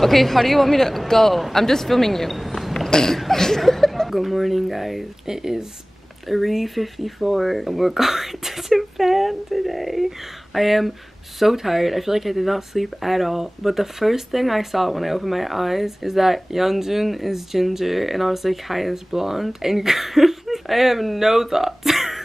Okay, how do you want me to go? I'm just filming you. Good morning, guys. It is 3.54 and we're going to Japan today. I am so tired. I feel like I did not sleep at all. But the first thing I saw when I opened my eyes is that Yeonjun is ginger and like, Kai is blonde. And I have no thoughts.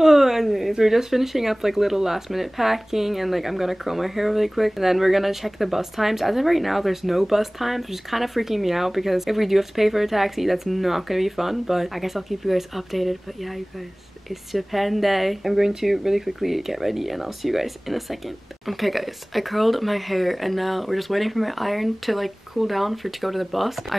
Oh, anyways, we're just finishing up like little last minute packing and like I'm gonna curl my hair really quick and then we're gonna check the bus times. As of right now, there's no bus times, which is kind of freaking me out because if we do have to pay for a taxi, that's not gonna be fun, but I guess I'll keep you guys updated. But yeah, you guys, it's Japan day. I'm going to really quickly get ready and I'll see you guys in a second. Okay guys, I curled my hair and now we're just waiting for my iron to like cool down for to go to the bus. I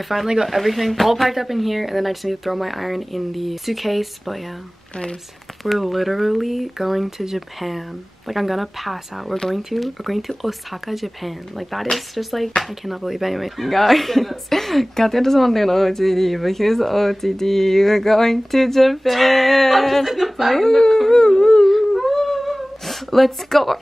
finally got everything all packed up in here and then I just need to throw my iron in the suitcase, but yeah guys we're literally going to japan. Like i'm gonna pass out. We're going to we're going to osaka japan. Like that is just like i cannot believe anyway guys Katya doesn't want to go OTD but here's the OTD we're going to japan. Let's go.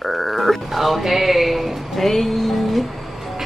Oh hey. Hey.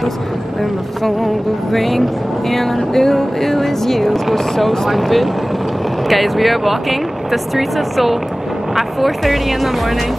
When my phone would ring and I knew it was you. This was so stupid. Guys, we are walking the streets of Seoul at 4.30 in the morning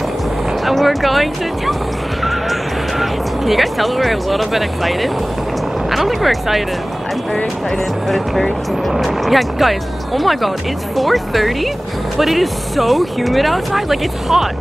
and we're going to Can you guys tell that we're a little bit excited? I don't think we're excited. I'm very excited, but it's very humid. Yeah, guys, oh my god, it's 4.30, but it is so humid outside, like it's hot.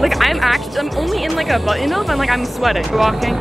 Like I'm actually, I'm only in like a button up and like I'm sweating. We're walking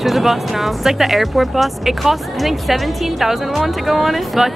to the bus now. It's like the airport bus. It costs, I think 17,000 won to go on it, but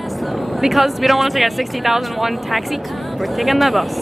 because we don't want to take a 60,000 won taxi, we're taking the bus.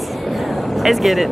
Let's get it.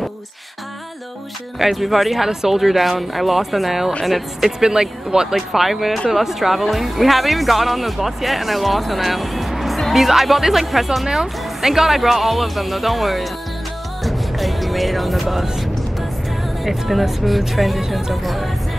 Guys, we've already had a soldier down. I lost a nail and it's it's been like, what, like five minutes of us traveling? We haven't even gotten on the bus yet and I lost a nail. These, I bought these like press-on nails. Thank God I brought all of them though, don't worry. Guys, we made it on the bus. It's been a smooth transition so far.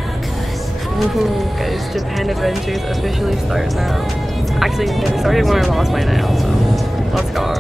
Guys, Japan adventures officially start now. Actually, it started when I lost my nail, so let's go.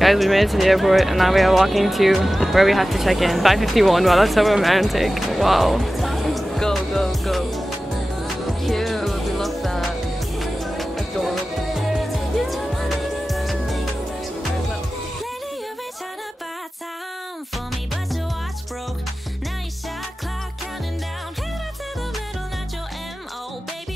Guys, we made it to the airport and now we are walking to where we have to check in. 551, wow, that's so romantic. Wow. Go, go, go.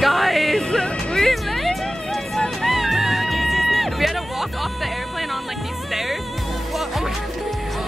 Guys, we made it! We had to walk off the airplane on like these stairs. Well, oh my god.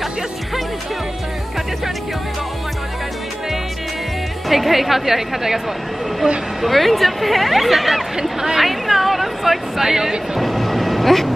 Katya's trying to kill me. Katya's trying to kill me, but oh my god, you guys, we made it! Hey, hey, Katya, hey, Katya, guess what? We're in Japan! I said that 10 times. I know, so exciting.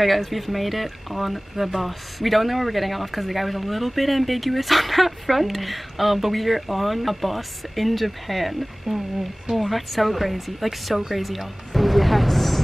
Okay guys, we've made it on the bus. We don't know where we're getting off because the guy was a little bit ambiguous on that front. Mm. Um, but we are on a bus in Japan. Mm. Oh, that's so crazy. Like so crazy, y'all. Yes.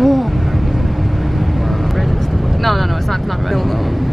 Whoa. No, no, no, it's not, not red. No, no.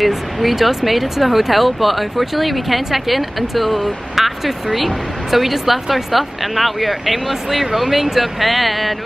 Is we just made it to the hotel but unfortunately we can't check in until after 3 so we just left our stuff and now we are aimlessly roaming Japan.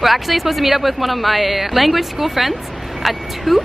We're actually supposed to meet up with one of my language school friends at 2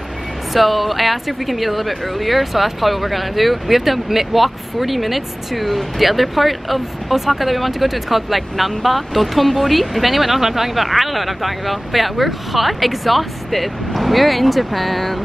so I asked her if we can meet a little bit earlier so that's probably what we're gonna do. We have to walk 40 minutes to the other part of Osaka that we want to go to. It's called like Namba Dotonbori. If anyone knows what I'm talking about I don't know what I'm talking about. But yeah we're hot exhausted. We're in Japan.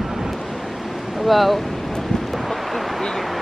Wow.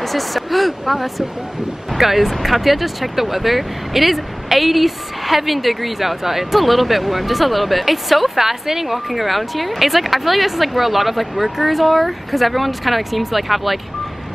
This is so, wow, that's so cool. Guys, Katya just checked the weather. It is 87 degrees outside. It's a little bit warm, just a little bit. It's so fascinating walking around here. It's like, I feel like this is like where a lot of like workers are because everyone just kind of like seems to like have like,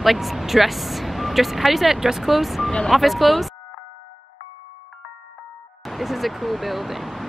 like dress, dress, how do you say it? Dress clothes? Yeah, like Office clothes? This is a cool building.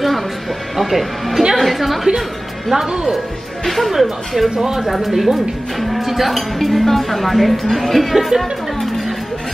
도전하고 싶어. 오케이. 그냥 어, 괜찮아? 그냥 나도 해산물을 막 별로 좋아하지 않는데 이거는 괜찮아. 진짜? 치즈도 사마레.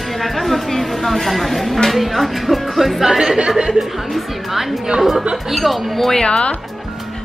내가 치즈도 사마레. 아리가 교코살. 잠시만요. 이거 뭐야?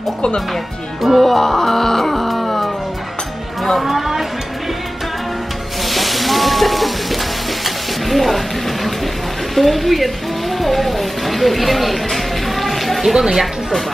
오코노미야키. 우와. 우와. 너무 예뻐. 이거 이름이 이거는 야키소바.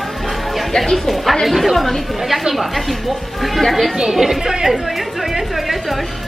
야키소바. 아, 야키소바만 야키소바. 야키뭐? 야키소. 저요, 저요, 저요,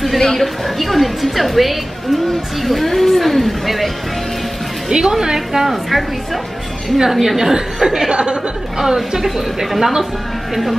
근데 이렇게 이거는 진짜 왜 움직여? 음. 왜 왜? 이거는 약간 살고 있어? 아니 아니 아니. 어 저기서 약간 나눴어. 괜찮아.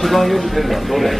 주방에 주세요. 노래.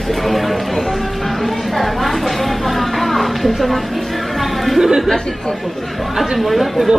괜찮아. 맛있지? 아직 몰라 그거.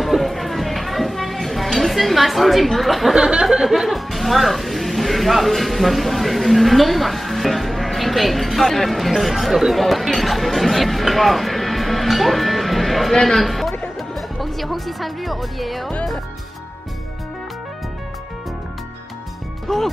무슨 맛인지 몰라. 너무 맛있어. 팬케이크. 왜난 혹시 혹시 산리오 어디예요? 와우.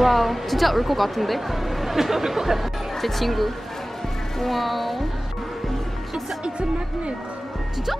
와우. 진짜 올 것 같은데? 제 친구. Wow. It's a, it's a magnet. 진짜?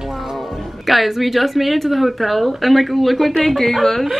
Wow. Guys, we just made it to the hotel and like look what they gave us.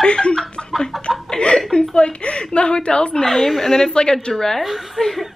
it's like the hotel's name and then it's like a dress.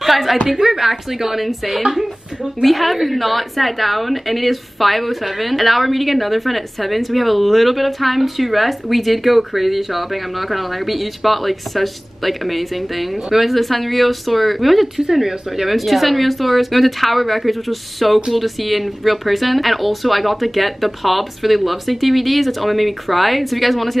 Guys, I think we've actually gone insane. We have not sat down and it is 5.07 and now we're meeting another friend at 7 so we have a little bit of time to rest. We did go crazy shopping, I'm not gonna lie. We each bought like such like amazing things. We went to the Sanrio store. We went to two Sanrio stores. Yeah, we went to Yeah. two Sanrio stores. We went to Tower Records which was so cool to see in real person. And also I got to get the POBs for the Lovesick DVDs. It's almost made me cry. So if you guys want to see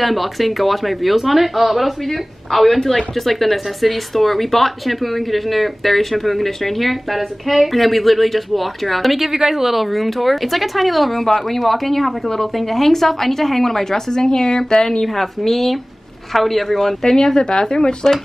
that unboxing, go watch my reels on it. Uh, what else did we do? Oh, we went to like just like the necessity store. We bought shampoo and conditioner. There is shampoo and conditioner in here. That is okay. And then we literally just walked around. Let me give you guys a little room tour. It's like a tiny little room, but when you walk in, you have like a little thing to hang stuff. I need to hang one of my dresses in here. Then you have me. Howdy everyone. Then we have the bathroom, which like,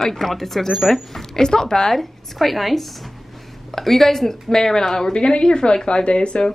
oh god, this goes this way. It's not bad. It's quite nice. You guys may or may not know, we're gonna be here for like five days, so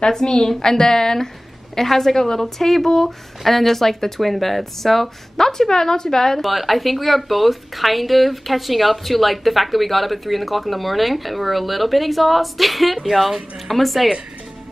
that's me. And then it has like a little table and then just like the twin beds. So not too bad, not too bad. But I think we are both kind of catching up to like the fact that we got up at three o'clock in the morning and we're a little bit exhausted. Yo, I'm gonna say it.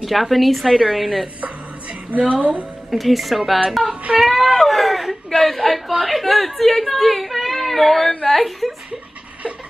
Japanese cider, ain't it? No. It tastes so bad. Guys, I bought the TXT more magazine.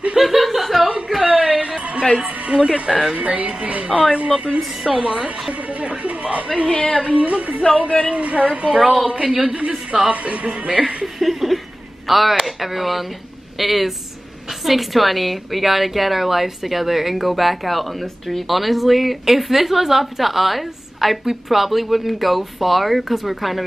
This is so good. Guys, look at them. Crazy. Oh, I love him so much. I love him. He looks so good in purple. Bro, can you just stop and just marry? Alright, everyone. It is 6.20. We gotta get our lives together and go back out on the street. Honestly, if this was up to us, I, we probably wouldn't go far because we're kind of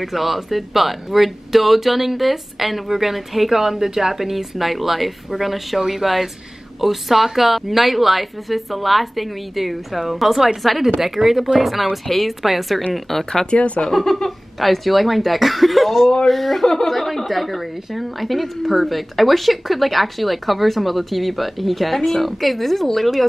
exhausted. But we're dojoning this and we're gonna take on the Japanese nightlife. We're gonna show you guys Osaka nightlife This is the last thing we do. So also I decided to decorate the place and I was hazed by a certain uh, Katya. So guys, do you like my decoration? Do you like my decoration? I think it's perfect. I wish it could like actually like cover some of the TV, but he can't. I mean- so guys, this is literally a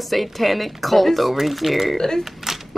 satanic cult is- over here.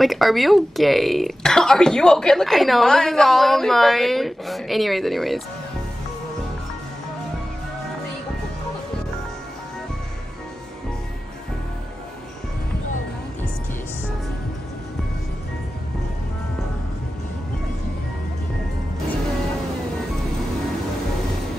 That is- Like, are we okay? Are you okay? Look I at know mine. this is I'm all literally mine. perfectly fine. Anyways, anyways.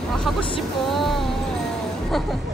아, 하고 싶어.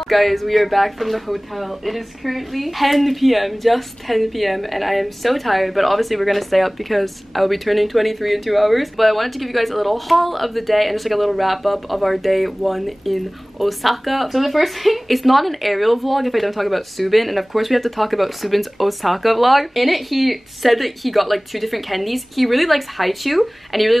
Guys, we are back from the hotel. It is currently 10 p.m., just 10 p.m., and I am so tired, but obviously we're gonna stay up because I will be turning 23 in two hours. But I wanted to give you guys a little haul of the day and just like a little wrap up of our day one in Osaka. So the first thing, it's not an Ariel vlog if I don't talk about Soobin, and of course we have to talk about Soobin's Osaka vlog. In it, he said that he got like two different candies. He really likes Hi-Chew, and he really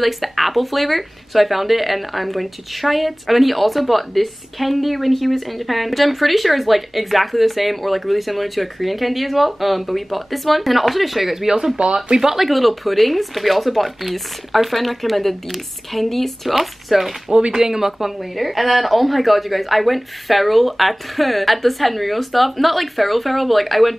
likes the apple flavor, so I found it and I'm going to try it. And then he also bought this candy when he was in Japan, which I'm pretty sure is like exactly the same or like really similar to a Korean candy as well. Um, but we bought this one. And also to show you guys, we also bought, we bought like little puddings, but we also bought these. Our friend recommended these candies to us, so we'll be doing a mukbang later. And then, oh my god, you guys, I went feral at the, at the Sanrio stuff. Not like feral feral, but like I went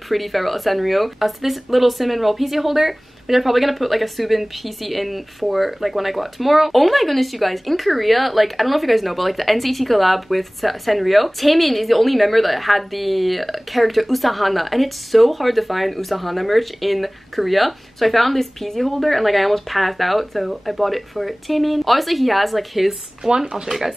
pretty feral at Sanrio. Uh, so this little cinnamon roll PC holder which I'm probably gonna put like a Soobin PC in for like when I go out tomorrow. Oh my goodness, you guys, in Korea, like I don't know if you guys know, but like the NCT collab with Sa Sanrio, Taemin is the only member that had the character Usahana, and it's so hard to find Usahana merch in Korea. So I found this PC holder and like I almost passed out, so I bought it for Taemin. Obviously he has like his one, I'll show you guys,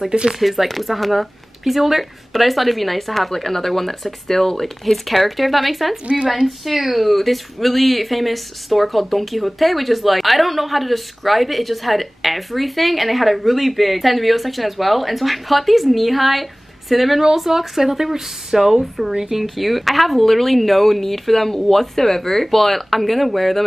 like this is his like Usahana PC holder but I just thought it'd be nice to have like another one that's like still like his character if that makes sense. We went to this really famous store called Don Quijote which is like I don't know how to describe it it just had everything and they had a really big Sanrio section as well and so I bought these knee-high cinnamon roll socks because I thought they were so freaking cute. I have literally no need for them whatsoever, but I'm gonna wear them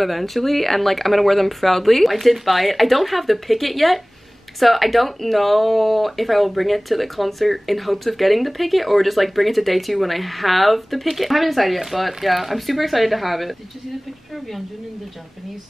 eventually and like I'm gonna wear them proudly. I did buy it. I don't have the picket yet, so I don't know if I will bring it to the concert in hopes of getting the picket or just like bring it to day two when I have the picket. I haven't decided yet, but yeah, I'm super excited to have it. Did you see the picture of Yeonjun in the Japanese?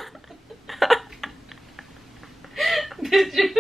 Did you?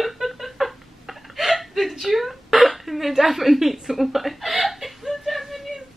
Did you? In the Japanese what? the Japanese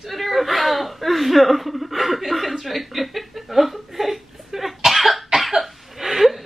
Twitter account. no. it's right here. Oh, thanks.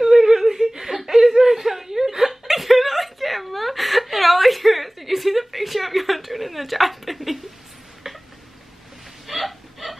Literally, I just want to tell you, I turned on the camera and all I heard is, did you see the picture of Yeonjun in the Japanese?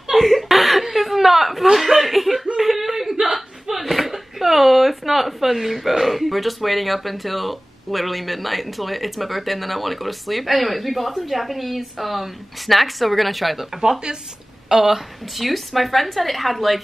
it's not funny. Literally not funny. Oh, it's not funny, bro. We're just waiting up until literally midnight until it's my birthday and then I want to go to sleep. Anyways, we bought some Japanese um snacks, so we're gonna try them. I bought this uh juice. My friend said it had like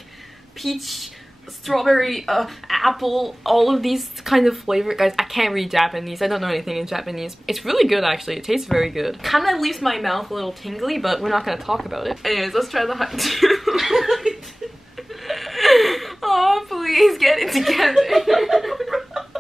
peach strawberry, uh, apple, all of these kind of flavor. Guys, I can't read Japanese. I don't know anything in Japanese. It's really good, actually. It tastes very good. Kind of leaves my mouth a little tingly, but we're not going to talk about it. Anyways, let's try the hot oh, please get it together.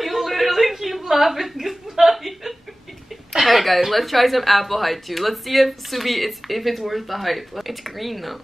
you literally keep laughing because it's not even me. Alright guys, let's try some apple Hi-Chew. Let's see if Subi it's if it's worth the hype. It's green though.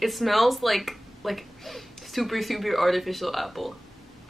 It smells like like super super artificial apple.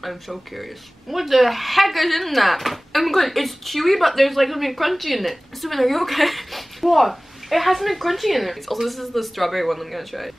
I'm so curious. What the heck is in that? Oh my god, it's chewy but there's like something crunchy in it. Soobin, are you okay? What? It has something crunchy in it. Also, this is the strawberry one I'm gonna try.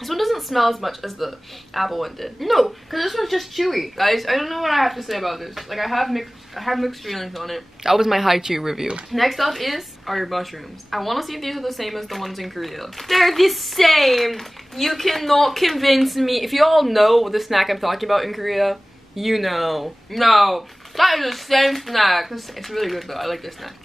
This one doesn't smell as much as the apple one did. No, because this one's just chewy. Guys, I don't know what I have to say about this. Like, I have mixed, I have mixed feelings on it. That was my Hi-Chew review. Next up is our mushrooms. I want to see if these are the same as the ones in Korea. They're the same. You cannot convince me. If you all know the snack I'm talking about in Korea, you know. No, that is the same snack. It's, it's really good though. I like this snack.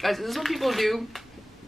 Guys, this is what people do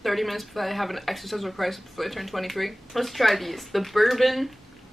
30 minutes before I have an exercise crisis before I turn 23. Let's try these. The bourbon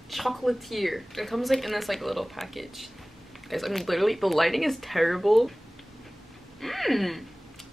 chocolatier. It comes like in this like little package. Guys, I mean literally the lighting is terrible. Mmm.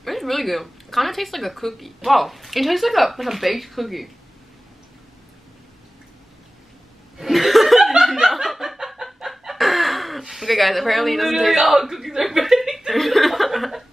It's really good. It kind of tastes like a cookie. Wow. It tastes like a like a baked cookie. Okay guys, apparently it doesn't taste all cookies are baked.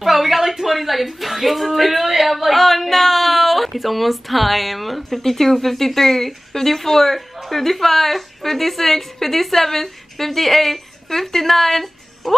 Bro, we got like 20 seconds. you literally have like Oh no! It's almost time. 52, 53, 54, 55, 56, 57, 58, 59. Woo!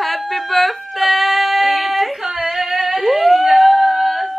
Happy birthday!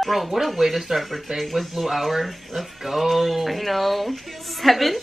Bro, what a way to start birthday with Blue Hour. Let's go. I know. Seven?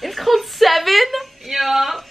It's called seven? Yeah.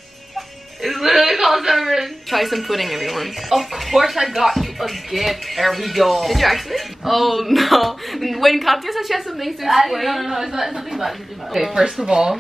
It's literally called seven. Try some pudding, everyone. Of course I got you a gift. There we go. Did you actually? Oh no. When Katya said she has some things to explain. No, no, no, it's not, it's nothing bad. It's nothing bad. Okay, first of all,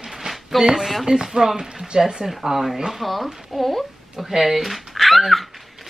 Go this Moya. is from Jess and I. Uh-huh. Oh. Okay. And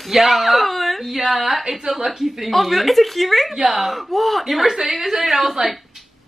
yeah, yeah, it's a lucky thing. Oh, really? It's a keyring? Yeah. What? You were saying this and I was like,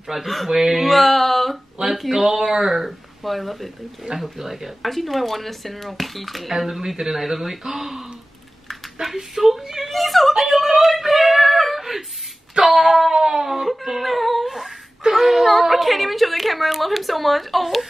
bro, just wait. Wow. Let's Thank you. go. Well, I love it. Thank you. I hope you like it. As you know, I wanted a cinnamon keychain. I literally didn't. I literally. Oh, that is so cute. He's holding a little bear. Stop. I can't even show the camera. I love him so much. Oh, Stop.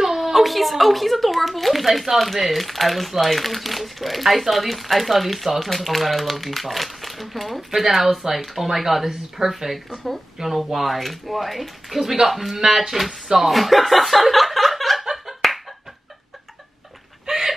Oh, he's oh, he's adorable. Because I saw this, I was like, Oh Jesus Christ. I saw these, I saw these socks. I was like, oh my god, I love these socks. Uh-huh. But then I was like, oh my god, this is perfect. Uh-huh. Don't know why. Why? Because we got matching socks.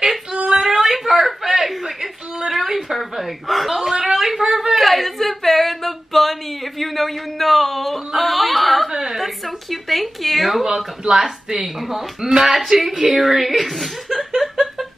it's literally perfect. Like it's literally perfect. Literally perfect. Guys, it's a bear and the bunny. If you know, you know. literally Aw, perfect. That's so cute. Thank you. You're welcome. Last thing, Uh-huh. matching earrings.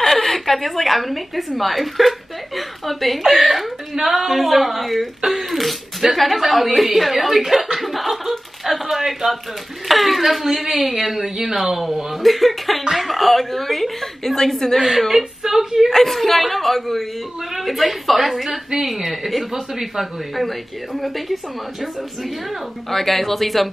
Katya's like, I'm gonna make this my birthday. Oh, thank you. no. They're so cute. They're kind of I'm ugly. leaving. It's love That's why I got them. Because I'm leaving, and you know, They're kind of ugly. It's like Cinderella. it's so cute. It's kind of ugly. literally. It's like fugly. That's the thing. It's It- supposed to be fugly. I like it. Oh my god, thank you so much. It's so sweet. Yeah. Alright guys, let's eat some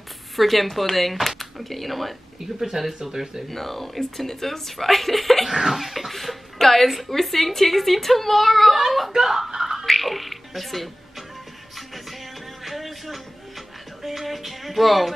freaking pudding. Okay, you know what? You can pretend it's still Thursday. No, it's Tinnitus Friday. Guys, we're seeing TXT tomorrow. Let's see. Bro,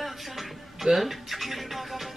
Good.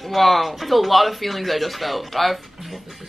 wow. That's a lot of feelings I just felt. I've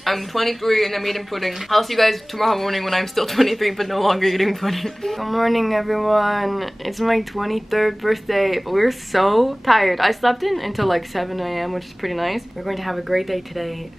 I'm 23 and I'm eating pudding. I'll see you guys tomorrow morning when I'm still 23 but no longer eating pudding. Good morning everyone. It's my 23rd birthday we're so tired. I slept in until like 7 a.m. which is pretty nice. We're going to have a great day today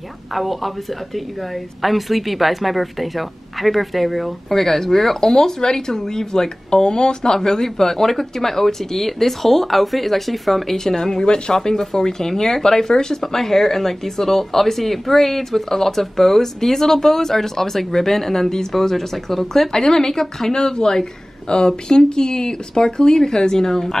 yeah. I will obviously update you guys. I'm sleepy but it's my birthday so happy birthday real. Okay guys we're almost ready to leave like almost not really but I want to quick do my OOTD. This whole outfit is actually from H&M. We went shopping before we came here but I first just put my hair in like these little obviously braids with a lots of bows. These little bows are just obviously like ribbon and then these bows are just like little clip. I did my makeup kind of like uh, pinky sparkly because you know I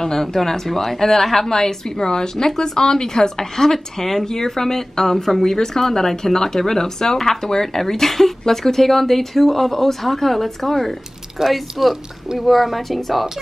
don't know don't ask me why. And then I have my Sweet Mirage necklace on because I have a tan here from it um, from Weverse Con that I cannot get rid of. So I have to wear it every day. Let's go take on day two of Osaka. Let's go guys look we wore our matching socks.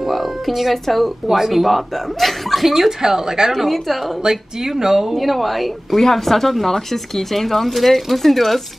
Well, can you guys tell why we bought them? Can you tell? Like I don't can know. you tell? Like, do you know? you know why? We have such obnoxious keychains on today. Listen to us.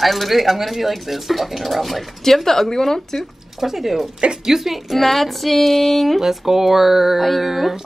I literally, I'm gonna be like this, walking around. Like, do you have the ugly one on too course I do. Excuse me. Matching. Let's go.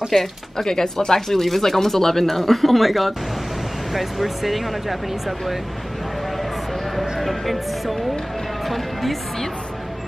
Okay, okay, guys, let's actually leave. It's like almost 11 now. oh my god. Guys, we're sitting on a Japanese subway. It's so com- These seats.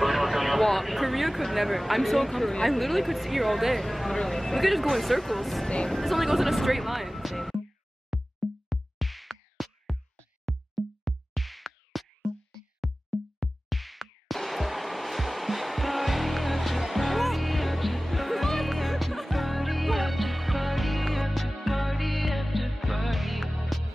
Wow, Korea could never. I'm so comfortable. I literally could sit here all day. Literally. We could just go in circles. This only goes in a straight line.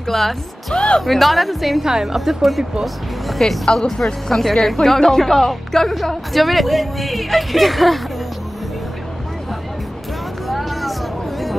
The glass. We're not at the same time. Up to four people. Okay, I'll go first. I'm scared. Please don't go. Go, go, go. Do you want me to?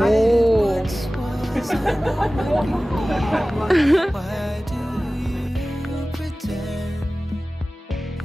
Oh.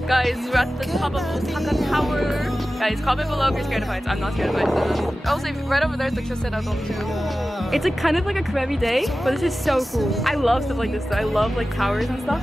Guys, we're at the top of Osaka Tower. Guys, comment below if you're scared of heights. I'm not scared of heights. Also, right over there is the Kyocera Dome too. It's a kind of like a crabby day, but this is so cool. I love stuff like this though. I love like towers and stuff.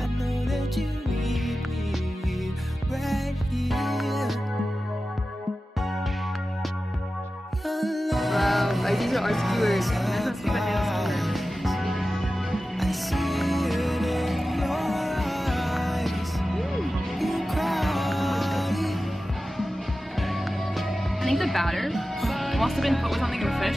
Wow, like these are our skewers.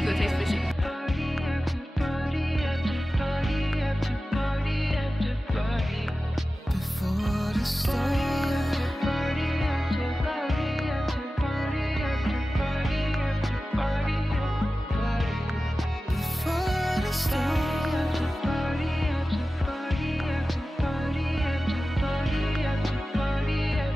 much for the taste.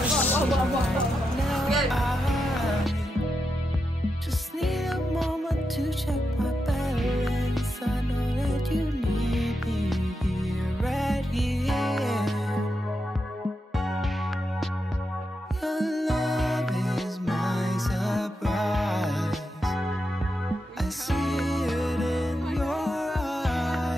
That's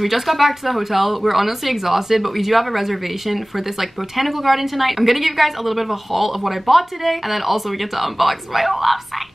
We just got back to the hotel. We're honestly exhausted, but we do have a reservation for this like botanical garden tonight. I'm gonna give you guys a little bit of a haul of what I bought today, and then also we get to unbox my Lovesick.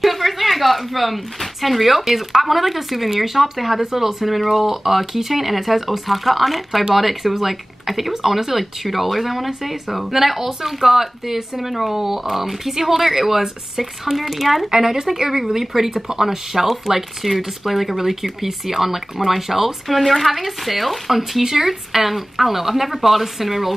The first thing I got from Sanrio is at one of like the souvenir shops, they had this little cinnamon roll uh, keychain and it says Osaka on it. So I bought it because it was like, I think it was honestly like $2 I want to say. So then I also got the cinnamon roll um, PC holder. It was 600 yen. And I just think it would be really pretty to put on a shelf, like to display like a really cute PC on like one of my shelves. And when they were having a sale on t-shirts and I don't know, I've never bought a cinnamon roll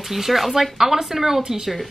t-shirt. I was like, I want a cinnamon roll t-shirt.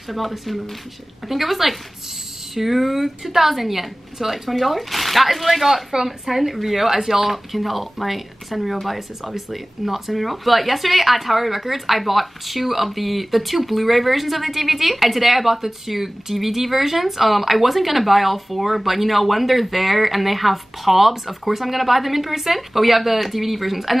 So I bought the cinnamon roll t-shirt. I think it was like two 2000 yen so like 20 dollars. That is what i got from sanrio. As y'all can tell my sanrio bias is obviously not sanrio. But yesterday at tower records i bought two of the the two blu-ray versions of the dvd and today i bought the two dvd versions. Um i wasn't gonna buy all four but you know when they're there and they have pobs of course i'm gonna buy them in person. But we have the dvd versions. And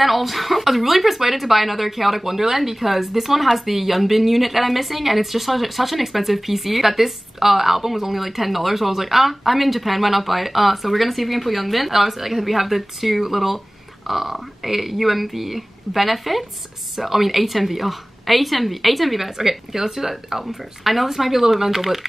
then also i was really persuaded to buy another chaotic wonderland because this one has the yunbin unit that i'm missing and it's just such, such an expensive pc that this uh, album was only like $10 so I was like ah I'm in Japan why not buy it. Uh, so we're gonna see if we can pull Yunbin and obviously like I said we have the two little uh, UMV benefits. So I mean HMV oh HMV HMV benefits. Okay okay let's do that album first. I know this might be a little bit mental but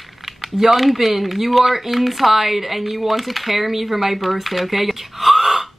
Yunbin you are inside and you want to care me for my birthday okay?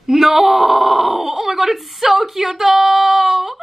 No! Oh my god it's so cute though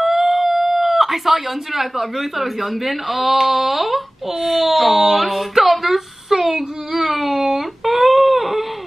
Oh, I saw Yeonjun and I thought I really thought it was Yeonbin. Oh, oh, stop! They're so cute.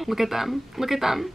Look at them. Look at them.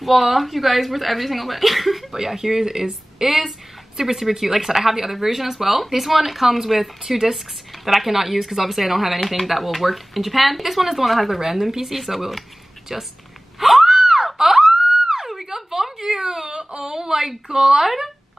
Wow, you guys worth every single penny. but yeah, here is is is super super cute. Like I said, I have the other version as well. This one comes with two discs that I cannot use because obviously I don't have anything that will work in Japan. This one is the one that has the random PC, so we'll just. oh, we got Beomgyu. Oh my god.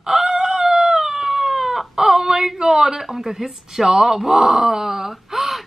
Oh, oh my god. Oh my god, his jaw.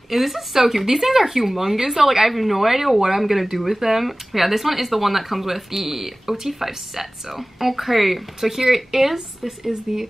And this is so cute. These things are humongous though. Like I have no idea what I'm gonna do with them. Yeah, this one is the one that comes with the OT5 set. So okay. So here it is. This is the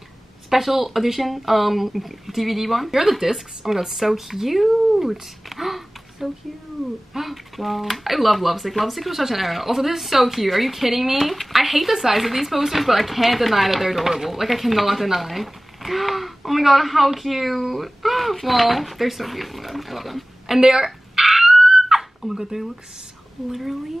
special edition um DVD one. Here are the discs. Oh my god, so cute. so cute. wow. I love Lovesick. Lovesick was such an era. Also, this is so cute. Are you kidding me? I hate the size of these posters, but I can't deny that they're adorable. Like, I cannot deny. Oh my god, how cute. Well, they're so cute. Oh my god, I love them. And they are... Ah! Oh my god, they look so literally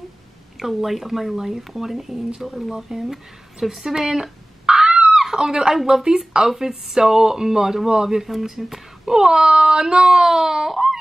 the light of my life. Oh, what an angel. I love him. So Soobin. Ah! Oh my god, I love these outfits so much. Wow, vi har filmen Wow, no. Oh,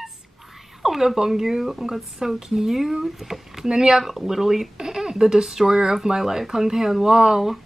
Oh my god, Beomgyu. Oh my god, so cute. And then we have literally the destroyer of my life, Kang Taehyun. Wow.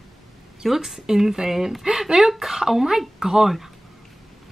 He looks insane. Have Oh my god.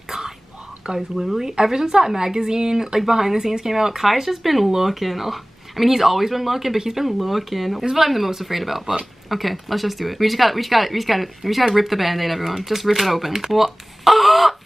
Kai, wow. Guys, literally, ever since that magazine, like behind the scenes came out, Kai's just been looking. Oh. I mean, he's always been looking, but he's been looking. This is what I'm the most afraid about, but okay, let's just do it. We just got, it. we just got, it. we just got, it. we just got to rip the band-aid, everyone. Just rip it open. Well, oh!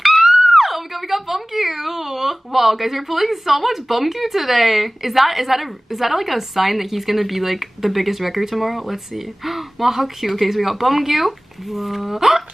My god, we got Beomgyu! Wow, guys, we're pulling so much Beomgyu today. Is that is that a is that like a sign that he's gonna be like the biggest record tomorrow? Let's see. wow, how cute. Okay, so we got Beomgyu. Whoa. ah,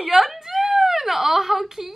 Yeonjun! Oh, how cute!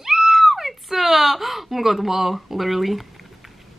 Uh, oh my god, the wow, literally.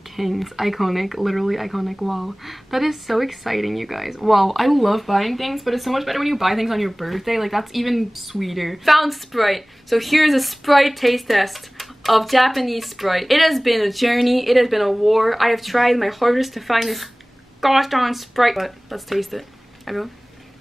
Kings, iconic, literally iconic. Wow, that is so exciting, you guys. Wow, I love buying things, but it's so much better when you buy things on your birthday. Like, that's even sweeter. Found Sprite. So here's a Sprite taste test of Japanese Sprite. It has been a journey. It has been a war. I have tried my hardest to find this gosh darn Sprite. But let's taste it, everyone.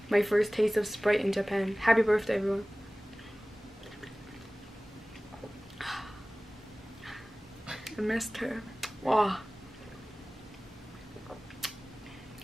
My first taste of Sprite in Japan. Happy birthday, everyone. I missed her. Wow.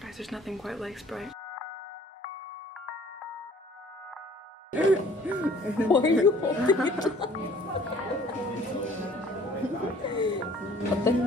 Guys, there's nothing quite like Sprite. Why are you holding it? 어때?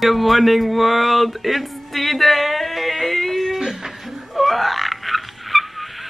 Good morning world, it's D-Day!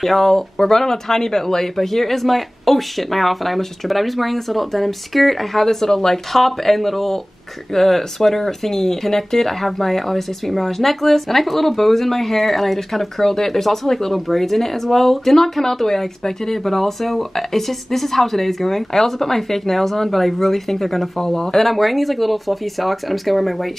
Y'all, we're running a tiny bit late, but here is my, oh shit, my outfit, I almost just tripped. But I'm just wearing this little denim skirt. I have this little like top and little uh, sweater thingy connected. I have my obviously Sweet Mirage necklace and I put little bows in my hair and I just kind of curled it. There's also like little braids in it as well. Did not come out the way I expected it, but also uh, it's just, this is how today is going. I also put my fake nails on, but I really think they're gonna fall off. And then I'm wearing these like little fluffy socks and I'm just gonna wear my white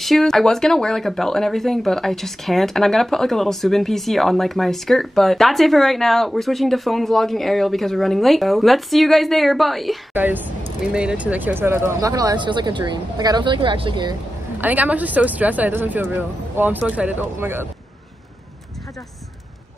shoes. I was gonna wear like a belt and everything, but I just can't. And I'm gonna put like a little Soobin PC on like my skirt, but that's it for right now. We're switching to phone vlogging Ariel because we're running late. So let's see you guys there, bye! Guys, we made it to the Kyoto Dome. I'm not gonna lie, it feels like a dream. Like, I don't feel like we're actually here. I think I'm actually so stressed that it doesn't feel real. Well, I'm so excited. Oh, oh my god.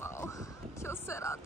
Wow. Kyoto.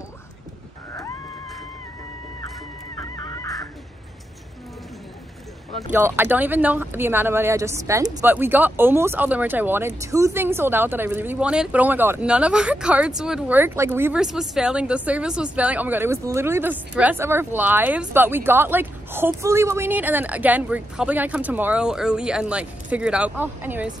Y'all, I don't even know the amount of money I just spent, but we got almost all the merch I wanted. Two things sold out that I really, really wanted, but oh my god, none of our cards would work. Like Weverse was failing, the service was failing. Oh my god, it was literally the stress of our lives, but we got like hopefully what we need. And then again, we're probably gonna come tomorrow early and like figure it out. Oh, anyways.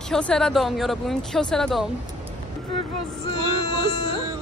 Kyocera Dome, 여러분. Kyocera Dome.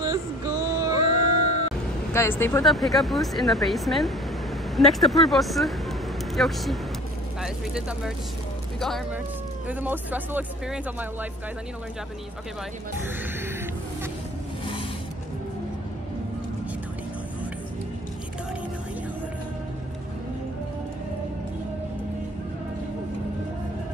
Let's go. Guys, they put the pickup booth in the basement next to Purbosu. 역시. Guys, we did the merch. We got our merch. It was the most stressful experience of my life, guys. I need to learn Japanese. Okay, bye.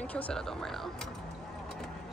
In Kyocera Dome right now.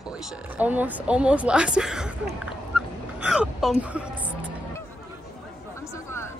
Holy shit. Almost, almost last Almost. I'm so glad.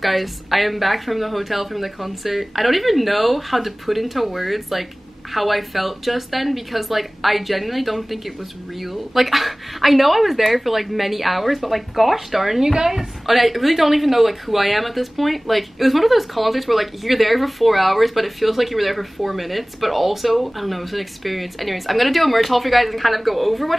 Guys, I am back from the hotel from the concert. I don't even know how to put into words like how I felt just then because like I genuinely don't think it was real. Like I know I was there for like many hours but like gosh darn you guys. And I really don't even know like who I am at this point. Like it was one of those concerts where like you're there for four hours but it feels like you were there for four minutes but also I don't know it was an experience. Anyways I'm gonna do a merch haul for you guys and kind of go over what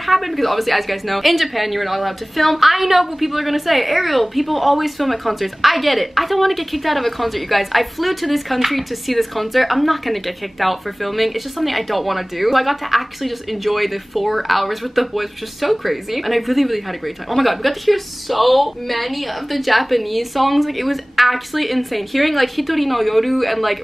happened because obviously as you guys know in Japan you're not allowed to film. I know what people are gonna say. Ariel people always film at concerts. I get it. I don't want to get kicked out of a concert you guys. I flew to this country to see this concert. I'm not gonna get kicked out for filming. It's just something I don't want to do. So I got to actually just enjoy the four hours with the boys, which is so crazy. And I really, really had a great time. Oh my god, we got to hear so many of the Japanese songs. Like, it was actually insane. Hearing, like, Hitori no Yoru and, like,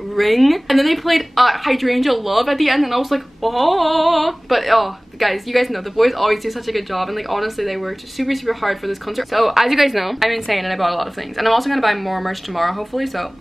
Ring. And then they played uh, Hydrangea Love at the end, and I was like, oh. But, oh, guys, you guys know, the boys always do such a good job. And, like, honestly, they worked super, super hard for this concert. So, as you guys know, I'm insane and I bought a lot of things. And I'm also gonna buy more merch tomorrow, hopefully, so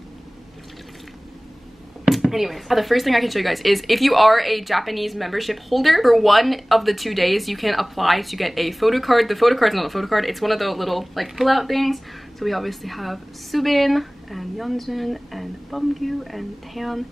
Anyways, uh, the first thing I can show you guys is if you are a Japanese membership holder, for one of the two days, you can apply to get a photo card. The photo card's not a photo card, it's one of the little like pull-out things. So we obviously have Soobin and Yeonjun and Beomgyu and Taehyun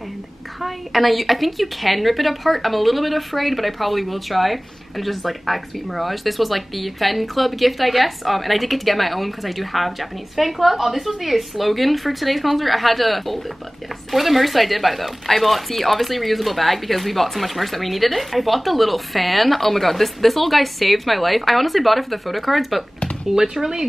and Kai. And I, I think you can rip it apart. I'm a little bit afraid, but I probably will try. And it just like Act Sweet Mirage. This was like the fan club gift, I guess. Um, and I did get to get my own because I do have Japanese fan club. Oh, this was the slogan for today's concert. I had to fold it, but yes. For the merch I did buy though, I bought the obviously reusable bag because we bought so much merch that we needed it. I bought the little fan. Oh my god, this, this little guy saved my life. I honestly bought it for the photo cards, but literally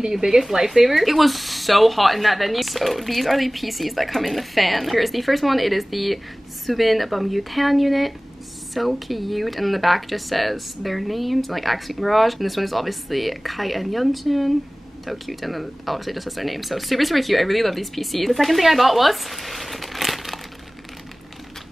the biggest lifesaver. It was so hot in that venue. So these are the PCs that come in the fan. Here is the first one. It is the Soobin Beomgyu Tan unit. So cute. And the back just says their names, like Act Sweet Mirage. And this one is obviously Kai and Yeonjun. So cute. And then obviously just says their name. So super, super cute. I really love these PCs. The second thing I bought was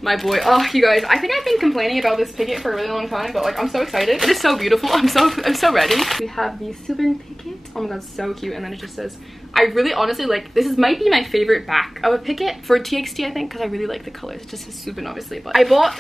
my boy. Oh, you guys, I think I've been complaining about this Picket for a really long time, but like I'm so excited. It is so beautiful. I'm so I'm so ready. We have the Soobin Picket. Oh my god, so cute. And then it just says, I really honestly like this is might be my favorite back of a Picket for TXT, I think, because I really like the colors. It just says Soobin, obviously. But I bought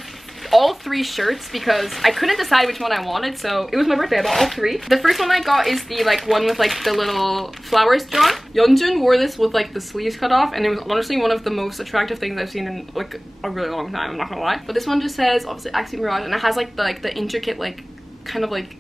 all three shirts because I couldn't decide which one I wanted so it was my birthday I bought all three the first one I got is the like one with like the little flowers drawn Yeonjun wore this with like the sleeves cut off and it was honestly one of the most attractive things I've seen in like a really long time I'm not gonna lie but this one just says obviously Axie Mirage and it has like the like the intricate like kind of like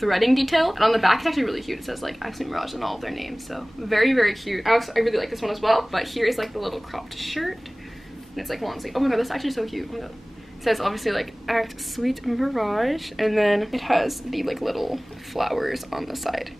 threading detail and on the back it's actually really cute. It says like Axie Mirage and all of their names so very very cute. I, also, I really like this one as well but here is like the little cropped shirt and it's like long sleeve. Oh my god that's actually so cute. Oh says obviously like act sweet mirage and then it has the like little flowers on the side.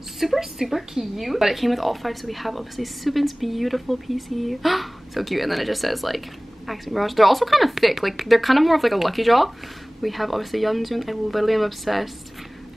Super super cute. But it came with all five so we have obviously Soobin's beautiful PC so cute and then it just says like Axie Mirage. They're also kind of thick like they're kind of more of like a lucky draw. We have obviously Yeonjun. I literally am obsessed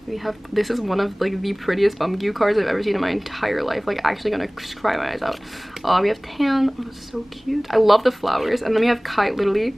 we have this is one of like the prettiest Beomgyu cards I've ever seen in my entire life. Like actually gonna cry my eyes out. Uh, we have Tan. Oh so cute. I love the flowers. And then we have Kai literally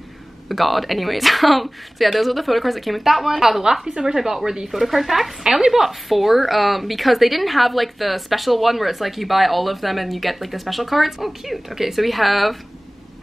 god. Anyways um so yeah those were the photo cards that came with that one. Uh, the last piece of merch i bought were the photo card packs. I only bought four um because they didn't have like the special one where it's like you buy all of them and you get like the special cards. Oh cute. Okay so we have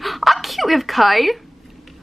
oh cute. We have kai.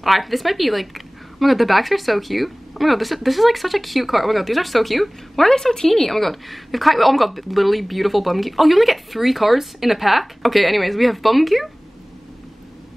All right this might be like oh my god the backs are so cute Oh my god, this is this is like such a cute card. Oh my god, these are so cute. Why are they so teeny? Oh my god. They've Kai oh my god, literally beautiful Beomgyu. Oh, you only get three cards in a pack? Okay, anyways, we have Beomgyu,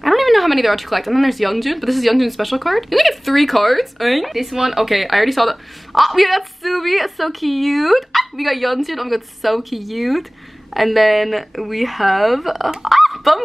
I don't even know how many there are to collect. And then there's Yeonjun, but this is Yeonjun's special card. You only get three cards. Eh? This one, okay, I already saw that. Oh, we got Subi, so cute. Ah, we got Yeonjun, oh my god, so cute. And then we have ah,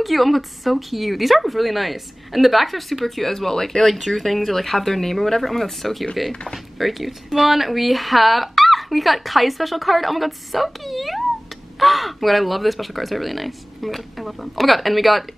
cute! oh my god, so cute. These are really nice. And the backs are super cute as well. Like they like drew things or like have their name or whatever. Oh my god, so cute, okay. Very cute. One, we have, ah, we got Kai's special card. Oh my god, so cute. Oh my god, I love the special cards. They're really nice. Oh my god, I love them. Oh my god, and we got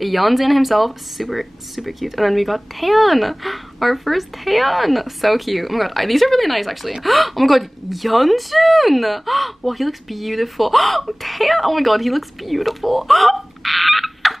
Yeonjun himself, super, super cute. And then we got Tan, our first Tan. So cute. Oh my god, I, these are really nice actually. Oh my god, Yeonjun. Wow, he looks beautiful. Tan, oh my god, he looks beautiful. Oh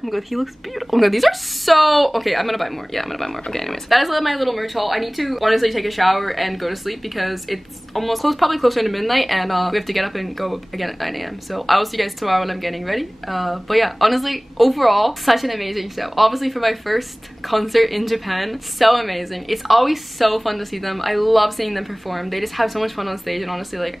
My god, he looks beautiful. Oh my god, these are so... Okay, I'm gonna buy more. Yeah, I'm gonna buy more. Okay, anyways. That is my little merch haul. I need to honestly take a shower and go to sleep because it's almost close, probably closer to midnight and uh, we have to get up and go again at 9 a.m. So I will see you guys tomorrow when I'm getting ready. Uh, but yeah, honestly, overall, such an amazing show. Obviously for my first concert in Japan, so amazing. It's always so fun to see them. I love seeing them perform. They just have so much fun on stage and honestly, like,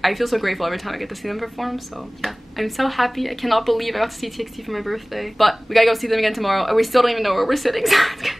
I feel so grateful every time I get to see them perform. So yeah, I'm so happy. I cannot believe I got to see TXT for my birthday. But we gotta go see them again tomorrow and we still don't even know where we're sitting so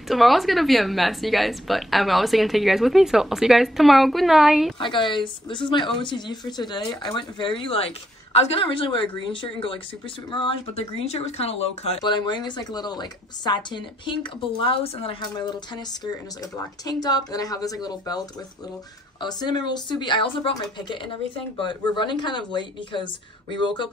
tomorrow's gonna be a mess you guys but I'm obviously gonna take you guys with me so I'll see you guys tomorrow good night hi guys this is my OOTD for today I went very like I was gonna originally wear a green shirt and go like super sweet mirage, but the green shirt was kind of low cut. But I'm wearing this like little like satin pink blouse, and then I have my little tennis skirt and just like a black tank top. And then I have this like little belt with little uh, cinnamon roll subi. I also brought my picket and everything, but we're running kind of late because we woke up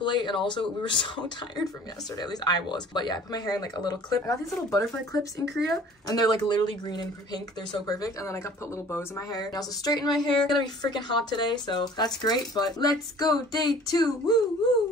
late and also we were so tired from yesterday. At least I was. But yeah, I put my hair in like a little clip. I got these little butterfly clips in Korea and they're like literally green and pink. They're so perfect. And then I got put little bows in my hair. I also straightened my hair. It's gonna be freaking hot today, so that's great. But let's go day two. Woo woo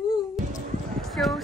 woo.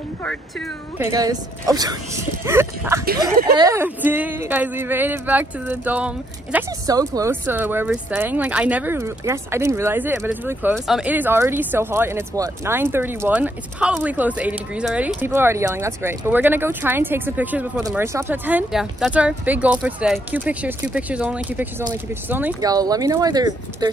home part two. Okay guys. Oh Empty. guys, we made it back to the dome. It's actually so close to where we're staying. Like I never yes, I didn't realize it, but it's really close. Um it is already so hot and it's what 9:31. It's probably close to 80 degrees already. People are already yelling, that's great. But we're gonna go try and take some pictures before the merge stops at 10. Yeah, that's our big goal for today. Cute pictures, cute pictures only, cute pictures only, cute pictures only. Y'all let me know why they're they're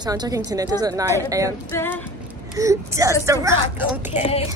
sound checking tinnitus at 9 a.m. Just a rock, okay.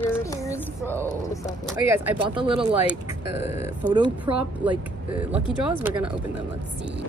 Google. Cheers. Bro. Oh, you guys, I bought the little like uh, photo prop, like uh, lucky draws. We're gonna open them. Let's see.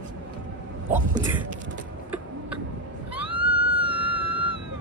Oh.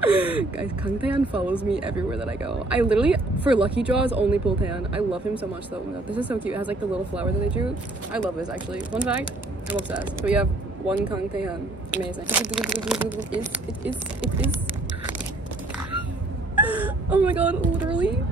guys, Kang Taehyun follows me everywhere that I go. I literally, for lucky draws, only pull Taehyun. I love him so much though. Oh God, this is so cute. It has like the little flower that they drew. I love this actually. Fun fact, I'm obsessed. So we have one Kang Taehyun. Amazing. It is, it is, it is. Oh my god, literally.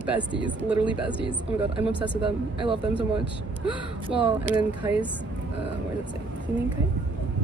Besties, literally besties. Oh my god, I'm obsessed with them. I love them so much. wow, and then Kai's Uh, where does it say?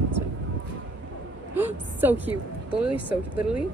This one. so cute. Literally so cute. Literally.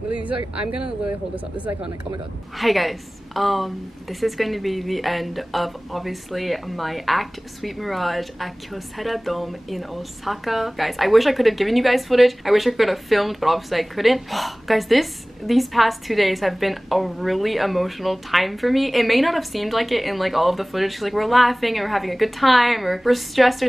Literally, these are, I'm gonna literally hold this up. This is iconic. Oh my god. Hi guys. Um, this is going to be the end of obviously my act Sweet Mirage at Kyocera Dome in Osaka. Guys, I wish I could have given you guys footage. I wish I could have filmed, but obviously I couldn't. guys, this these past two days have been a really emotional time for me. It may not have seemed like it in like all of the footage because like we're laughing and we're having a good time or we're stressed or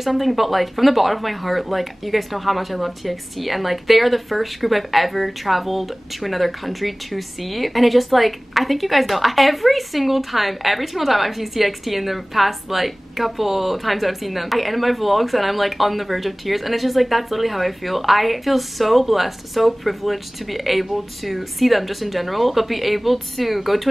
something, but like from the bottom of my heart, like you guys know how much I love TXT and like they are the first group I've ever traveled to another country to see. And it just like, I think you guys know, every single time, every single time I've seen TXT in the past like couple times I've seen them, I end my vlogs and I'm like on the verge of tears and it's just like that's literally how I feel. I feel so blessed, so privileged to be able to see them just in general, but be able to go to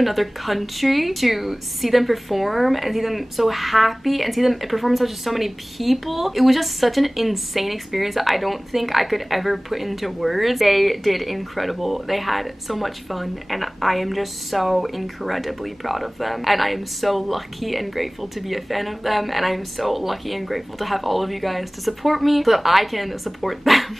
another country to see them perform and see them so happy and see them perform in such so many people. It was just such an insane experience that I don't think I could ever put into words. They did incredible. They had so much fun and I am just so incredibly proud of them and I am so lucky and grateful to be a fan of them and I'm so lucky and grateful to have all of you guys to support me so that I can support them.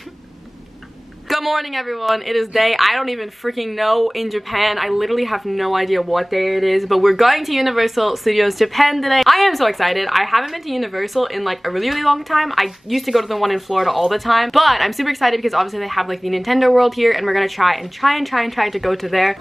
Good morning everyone. It is day I don't even freaking know in Japan. I literally have no idea what day it is, but we're going to Universal Studios Japan today. I am so excited. I haven't been to Universal in like a really really long time. I used to go to the one in Florida all the time, but I'm super excited because obviously they have like the Nintendo World here and we're gonna try and try and try and try to go to there.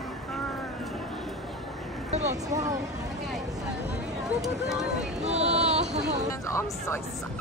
Oh, I'm so excited.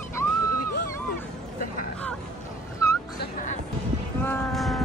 Wow. Roller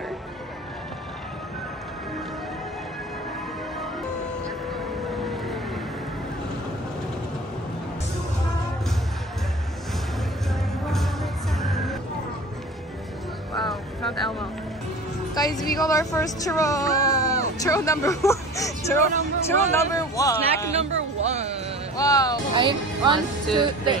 first churro. Churro number one. Churro, number, churro number one. Snack number one. Wow. Right? One, two, three.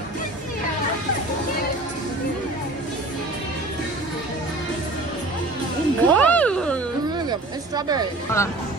Whoa! It's strawberry. Guys,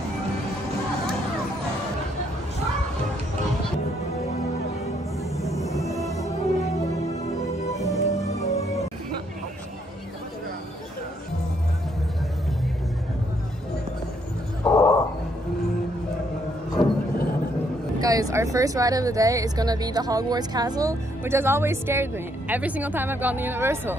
first ride of the day is gonna be the Hogwarts Castle, which has always scared me every single time I've gone to Universal.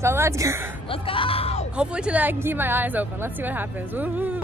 So let's go. Let's go. Hopefully today I can keep my eyes open. Let's see what happens. Woohoo.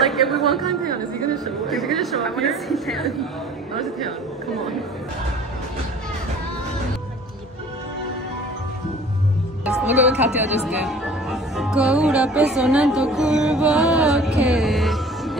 like if we want Taeyeon, is he gonna show? Is he gonna show up I here? I wanna see Taeyeon. I wanna see Taeyeon. Come on. Look at what Katya just did. 거울 앞에서 난 또 굴복해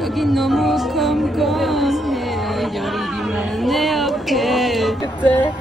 여기 너무 컴컴해 열이 많은 내 옆에 그때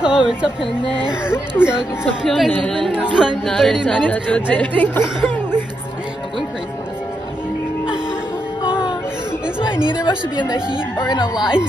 거울 접혔네 저기 접혔네 나를 찾아주지 I'm going crazy This is why neither of us should be in the heat or in a line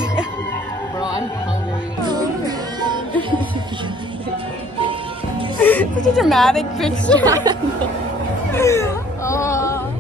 Bro, I'm hungry. Such a dramatic picture. Oh.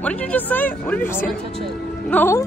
What did you just say? What did you say? Touch it. No?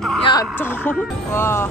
Yeah, don't. Wow.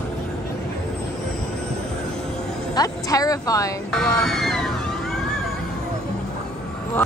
That's terrifying. Wow. Wow.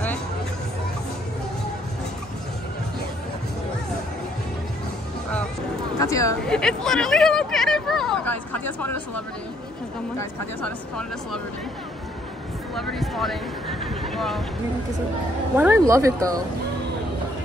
Wow. Katya. It's literally Hello Kitty, bro! Guys, Katya spotted a celebrity. Guys, Katya spotted a celebrity. Celebrity spotting. Wow. Why do I love it though?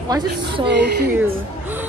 Why is it so cute?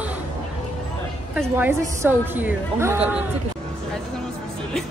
Guys, why is it so cute? Oh my god, look at Guys, this one was for students.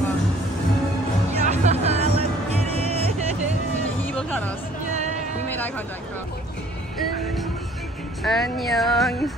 Wow. Yeah, let's get it! He, he looked at us. Yeah. We made eye contact, bro. 안녕.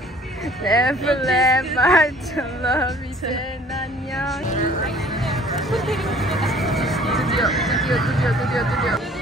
Never let my true love 이젠 안녕. 드디어, 드디어, 드디어, 드디어, 드디어.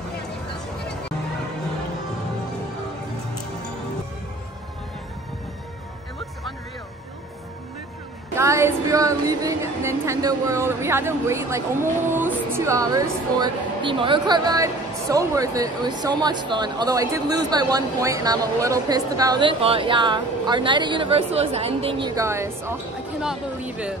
Nintendo World. We had to wait like almost two hours for the Mario Kart ride. So worth it. It was so much fun. Although I did lose by one point and I'm a little pissed about it. But yeah, our night at Universal is ending, you guys. Oh, I cannot believe it.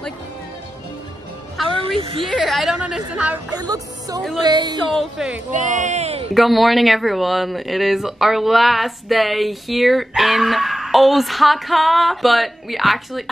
Like, how are we here? I don't understand how it looks so it fake. Looks so fake. Good morning, everyone. It is our last day here in Osaka, but we actually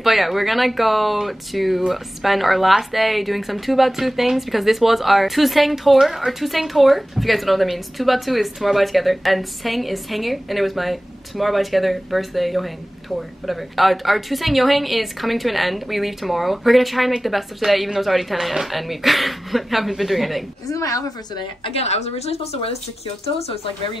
But yeah, we're gonna go to spend our last day doing some 2 about 2 things because this was our Tuseng tour, our Tuseng tour. If you guys don't know what that means, 2 about 2 is tomorrow by together and Sang is Hanger and it was my tomorrow by together birthday yohang tour whatever. Uh, our Tuseng yohang is coming to an end. We leave tomorrow. We're gonna try and make the best of today even though it's already 10 a.m and we haven't been doing anything. This is my outfit for today. Again i was originally supposed to wear this to kyoto so it's like very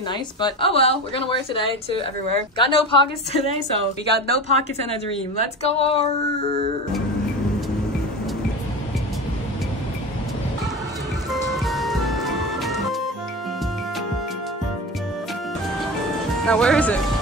nice but oh well. We're gonna wear it today to everywhere. Got no pockets today so we got no pockets and a dream. Let's go Now where is it?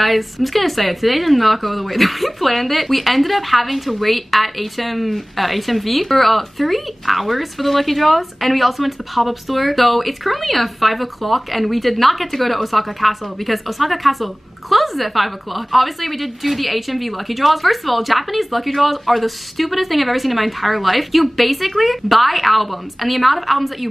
Guys, I'm just gonna say it. Today did not go the way that we planned it. We ended up having to wait at HM, uh, HMV for uh, three hours for the lucky draws. And we also went to the pop-up store. So it's currently uh, five o'clock and we did not get to go to Osaka Castle because Osaka Castle closes at 5 o'clock. Obviously, we did do the HMV lucky draws. First of all, Japanese lucky draws are the stupidest thing I've ever seen in my entire life. You basically buy albums, and the amount of albums that you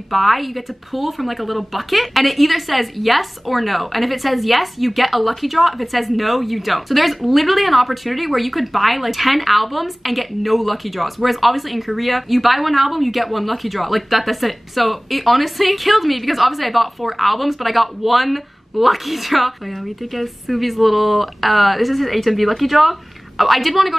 buy, you get to pull from like a little bucket, and it either says yes or no. And if it says yes, you get a lucky draw. If it says no, you don't. So there's literally an opportunity where you could buy like 10 albums and get no lucky draws. Whereas obviously in Korea, you buy one album, you get one lucky draw. Like that, that's it. So it honestly killed me because obviously I bought four albums, but I got one lucky draw. Oh yeah, we did get Subi's little, uh, this is his HMV lucky draw. Oh, I did want to go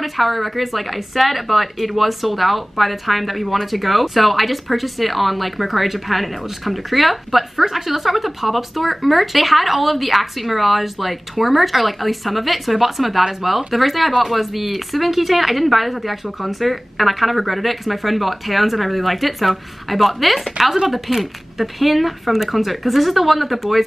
to Tower Records like I said, but it was sold out by the time that we wanted to go. So I just purchased it on like Mercari Japan and it will just come to Korea. But first, actually, let's start with the pop-up store merch. They had all of the Sweet Mirage like tour merch, or like at least some of it. So I bought some of that as well. The first thing I bought was the Soobin keychain. I didn't buy this at the actual concert and I kind of regretted it because my friend bought Taehyun's and I really liked it. So I bought this. I also bought the pin the pin from the concert because this is the one that the boys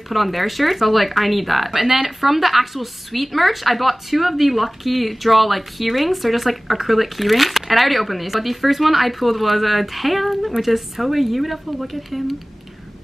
put on their shirts. So I was like I need that. And then from the actual sweet merch I bought two of the lucky draw like key rings they're just like acrylic key rings and I already opened these. But the first one I pulled was a tan which is so beautiful. Look at him.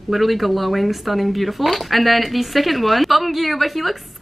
Literally glowing stunning beautiful. And then the second one Beomgyu but he looks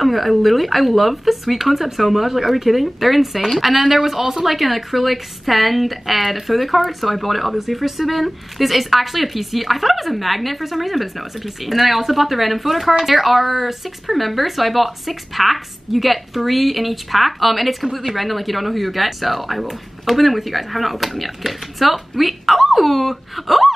Oh my god, I literally, I love the sweet concept so much. Like, are we kidding? They're insane. And then there was also like an acrylic stand and a photo card. So I bought it obviously for Soobin. This is actually a PC. I thought it was a magnet for some reason, but it's no, it's a PC. And then I also bought the random photo cards. There are six per member. So I bought six packs. You get three in each pack. Um, and it's completely random. Like you don't know who you get. So I will open them with you guys. I have not opened them yet. Okay, so we, oh, oh,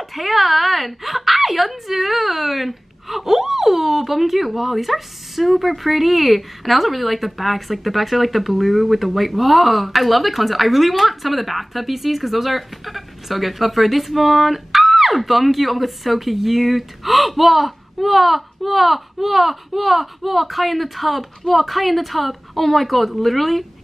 Taehyun. Ah, Yeonjun. Oh, Beomgyu. Wow, these are super pretty. And I also really like the backs. Like the backs are like the blue with the white. Wow. I love the concept. I really want some of the bathtub PCs because those are so good. But for this one, ah, Beomgyu. Oh my god, so cute. wow. Wow, wow, wow, wow, wow, Kai in the tub. Wow, Kai in the tub. Oh my god, literally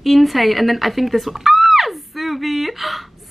insane. And then I think this one, ah, Subi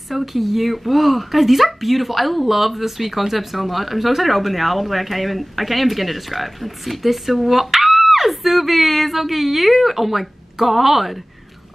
so cute. Whoa. Guys, these are beautiful. I love the sweet concept so much. I'm so excited to open the album. Like I can't even I can't even begin to describe. Let's see. This one. Ah! Subi! So cute! Oh my god.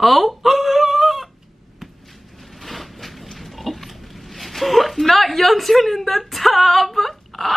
Oh. Not Yeonjun in the tub. Ah!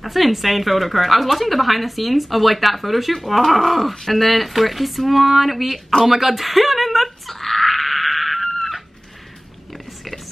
That's an insane photo card. I was watching the behind the scenes of like that photo shoot. Wow. And then for this one, we, oh my God, in the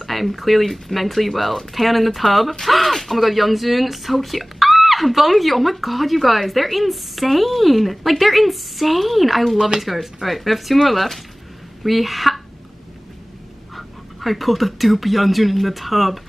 I'm clearly mentally well. Tan in the tub. oh my God, Yeonjun, so cute. Ah, Beomgyu, oh my God, you guys, they're insane. Like they're insane. I love these cards. All right, we have two more left. We have, I pulled a dupe Yeonjun in the tub.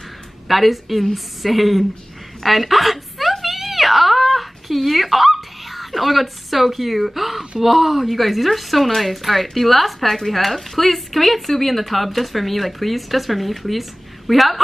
That is insane. And ah, Sophie! Ah, cute. Oh. Oh my god, so cute. Wow, you guys, these are so nice. All right, the last pack we have. Please, can we get Subi in the tub just for me? Like, please, just for me, please. We have.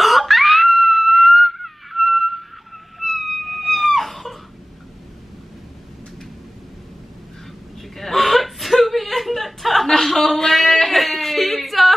Subi in the tub. No way! Pizza!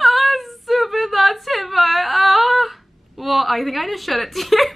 Oh, stupid, that's him. I, uh, well, I think I just showed it to you.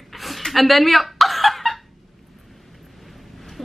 And then we have.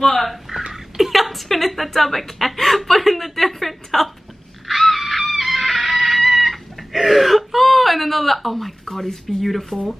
What? yeah, tune in the tub again, but in the different tub. oh, and then the la- oh my god, he's beautiful.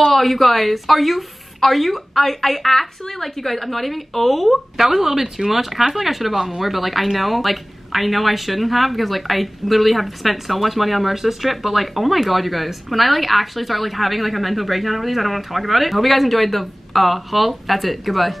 Whoa, you guys, are you? Are you? I I actually like you guys. I'm not even. Oh, that was a little bit too much. I kind of feel like I should have bought more, but like I know, like I know I shouldn't have because like I literally have spent so much money on merch this trip. But like, oh my god, you guys, when I like actually start like having like a mental breakdown over these, I don't want to talk about it. Hope you guys enjoyed the uh haul. That's it. Goodbye.